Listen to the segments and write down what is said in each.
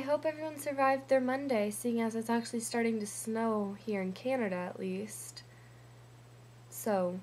I hope everyone survived their Monday, seeing as it's actually starting to snow here in Canada at least. So,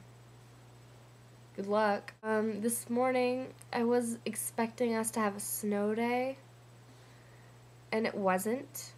good luck. Um, this morning, I was expecting us to have a snow day, and it wasn't.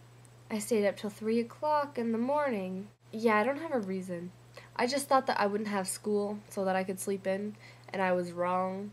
I stayed up till 3 o'clock in the morning. Yeah, I don't have a reason. I just thought that I wouldn't have school so that I could sleep in, and I was wrong.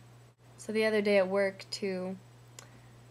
So the other day at work, too,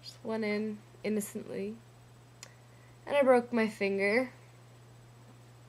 just went in innocently, and I broke my finger.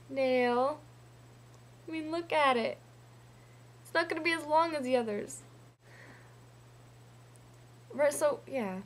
Nail. I mean, look at it. It's not going to be as long as the others. Right, so, yeah.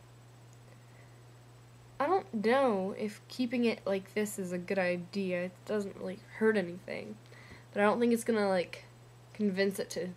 I don't know if keeping it like this is a good idea. It doesn't really hurt anything. But I don't think it's going to, like, convince it to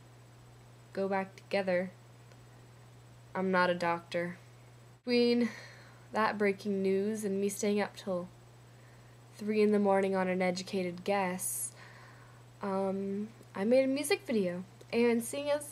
go back together. I'm not a doctor. Between that breaking news and me staying up till 3 in the morning on an educated guess, um, I made a music video. And seeing as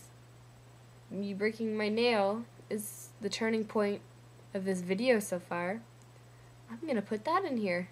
me breaking my nail is the turning point of this video so far, I'm to put that in here.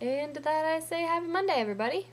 And to that I say happy Monday, everybody.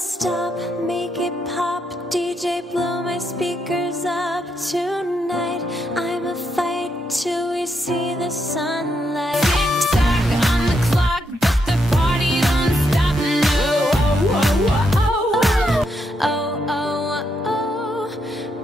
Stop, make it pop. DJ, blow my speakers up tonight. I'ma fight till we see the sunlight.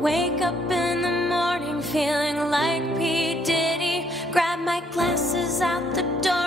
Wake up in the morning feeling like P. Diddy. Grab my glasses out the door.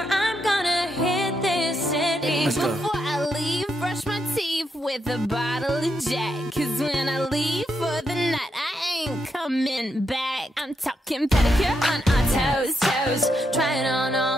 With a bottle of Jack. Cause when I leave for the night, I ain't coming back. I'm talking pedicure on our toes, toes. Trying on all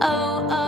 oh, oh,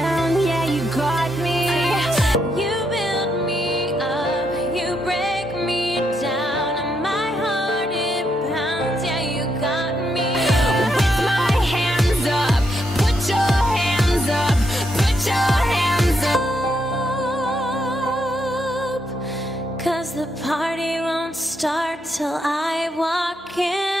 party won't start till I walk in.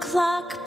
clock,